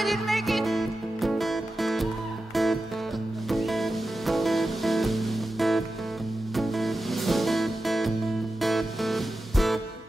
I didn't make it.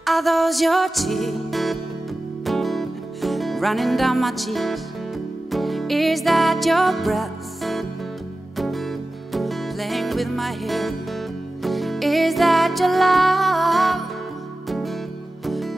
Are those your tears running down my cheeks? Is that your breath playing with my hair? Is that your love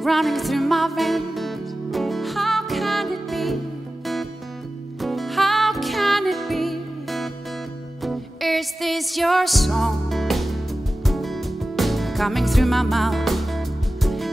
running through my veins? Is your song coming through my mouth?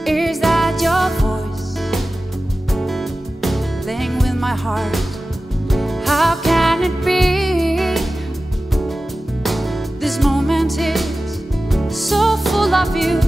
Is that your voice playing with my heart? How can it be? This moment is so full of you,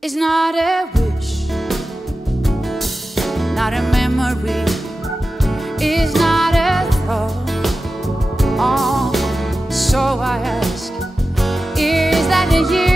It's not a wish, not a memory, it's not a thought. Oh, so I ask, is that you? This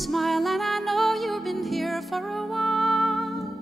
smile, and I know you've been here for a while.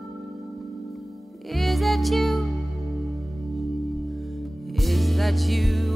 Is that you? Is that you?